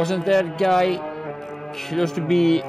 Wasn't that guy supposed to be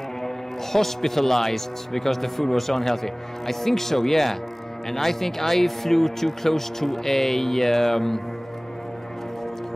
hospitalized because the food was unhealthy? I think so, yeah. And I think I flew too close to a um,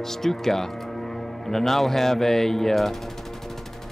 Stuka, and I now have a uh,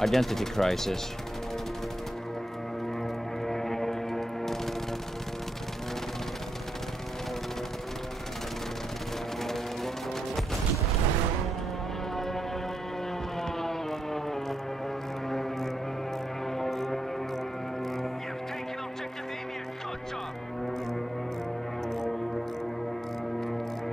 identity crisis.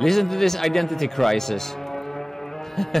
Listen to this identity crisis.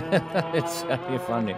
it's really funny.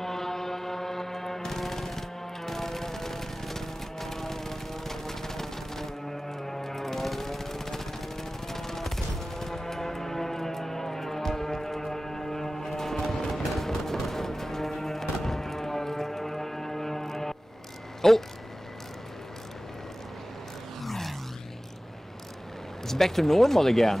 It's back to normal again.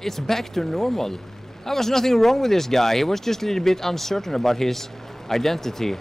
It's back to normal. There was nothing wrong with this guy. He was just a little bit uncertain about his identity.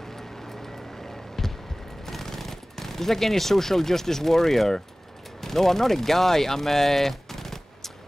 Just like any social justice warrior. No, I'm not a guy. I'm a.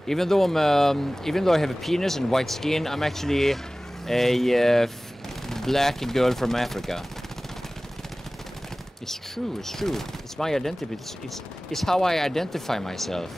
Even though I'm, um, even though I have a penis and white skin, I'm actually a uh, black girl from Africa. It's true. It's true. It's my identity. It's it's, it's how I identify myself.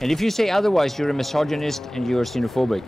And if you say otherwise, you're a misogynist and you're xenophobic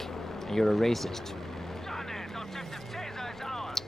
and you're a racist.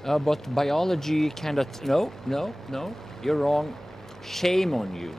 Uh, but biology cannot. No, no, no. You're wrong. Shame on you.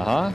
Uh huh.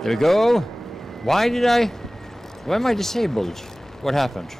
There we go. Why did I? Why am I disabled? What happened?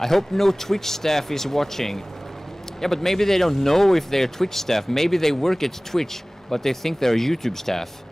I hope no Twitch staff is watching. Yeah, but maybe they don't know if they're Twitch staff. Maybe they work at Twitch, but they think they're YouTube staff.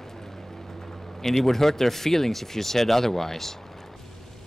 And it would hurt their feelings if you said otherwise.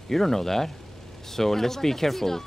You don't know that. So let's be careful.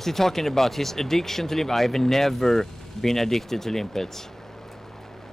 What's he talking about? His addiction to limpets. I've never been addicted to limpets.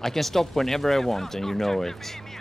I can stop whenever I want, and you know it. Objective Amy.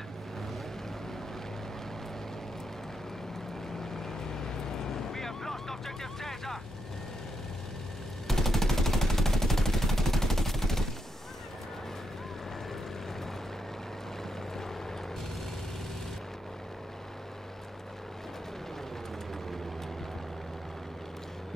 We have lost objective Caesar.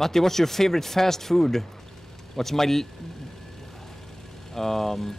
Matti, what's your favorite fast food? What's my... Um...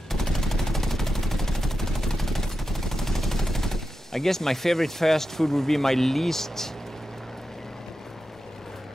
I guess my favorite fast food would be my least...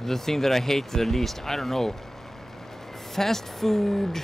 The thing that I hate the least. I don't know. Fast food...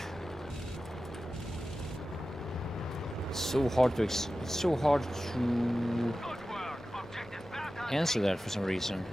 It's so hard to... Ex it's so hard to Good work. Objective Bertha. answer that for some reason.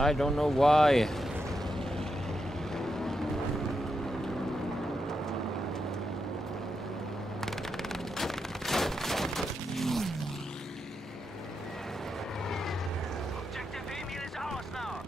I don't know why. Objective Emil is ours now.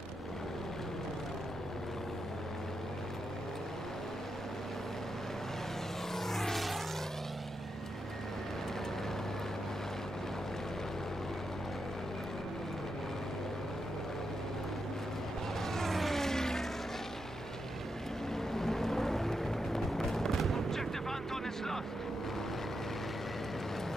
Objective Anton is lost.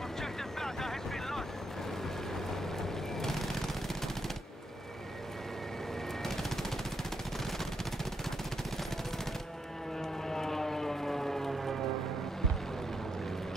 Objective Bertha has been lost.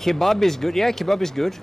Kebab is good. Yeah, kebab is good.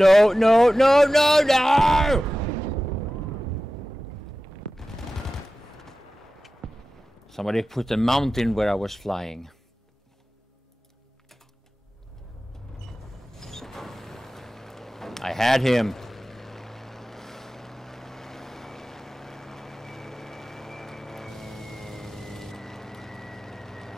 No, no, no, no, no! Somebody put a mountain where I was flying. I had him.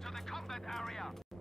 To the combat area.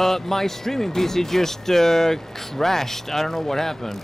Uh, my streaming PC just uh, crashed. I don't know what happened.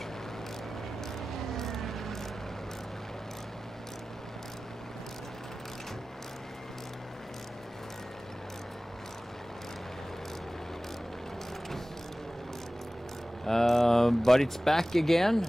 Uh, but it's back again.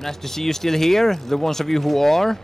Nice to see you still here, the ones of you who are.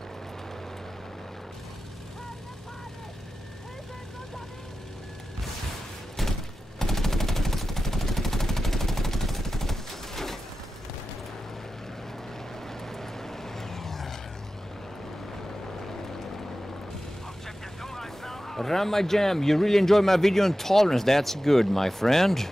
Ramajam, you really enjoy my video on tolerance. That's good, my friend.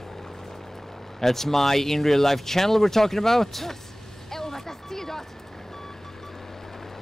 That's my in real life channel we're talking about. Los! Erobert das Ziel dort!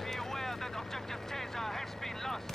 Be aware that objective Caesar has been lost.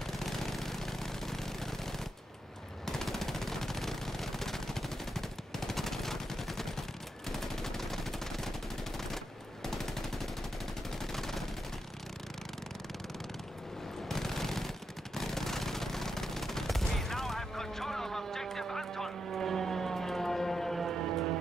We now have control of objective Anton.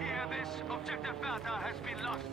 Hear this, objective Bertha has been lost.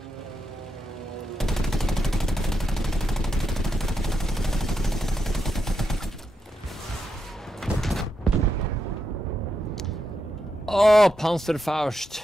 Oh, Panzerfaust.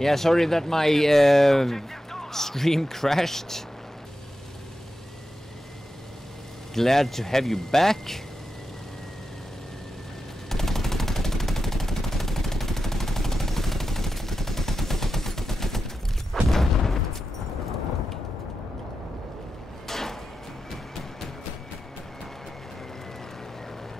Yeah, sorry that my uh, stream crashed. Glad to have you back.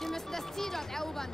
Wir müssen das Ziel dort erobern!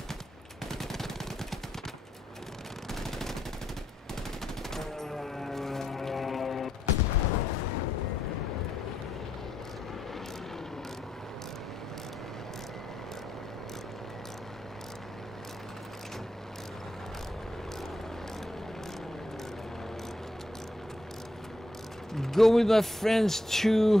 Go with my friends to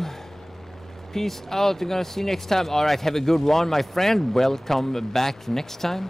peace out. I'm gonna see you next time. All right have a good one my friend. Welcome back next time.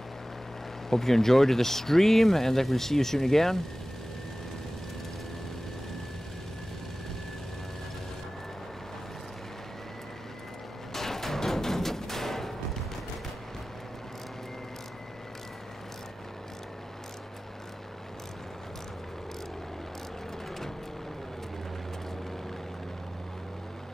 Hope you enjoyed the stream and that we'll see you soon again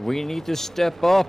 We need to step up.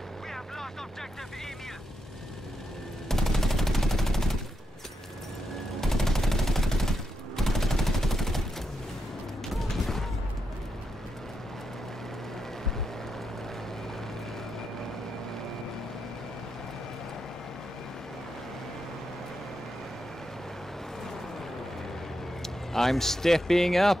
I'm stepping up.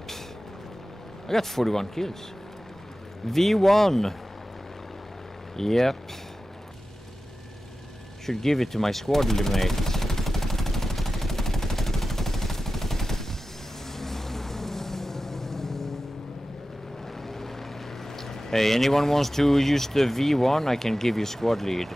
I got 41 kills. V1. Yep. Should give it to my squad mate. Hey, anyone wants to use the V1? I can give you squad lead.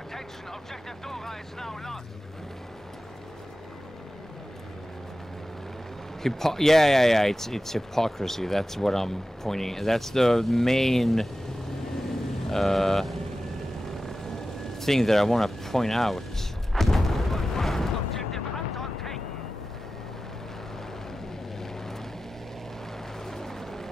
Attention, objective Dora is now lost. Hypo yeah, yeah, yeah. It's it's hypocrisy. That's what I'm pointing. At. That's the main uh, thing that I want to point out. We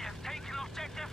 have taken objective.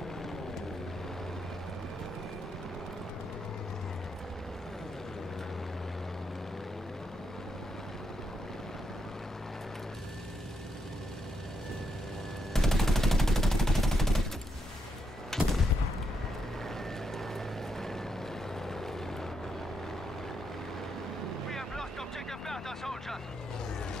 We have lost objective Bertha soldiers.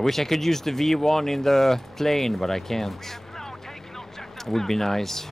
I wish I could use the V1 in the plane, but I can't. We have now taken objective It would be nice.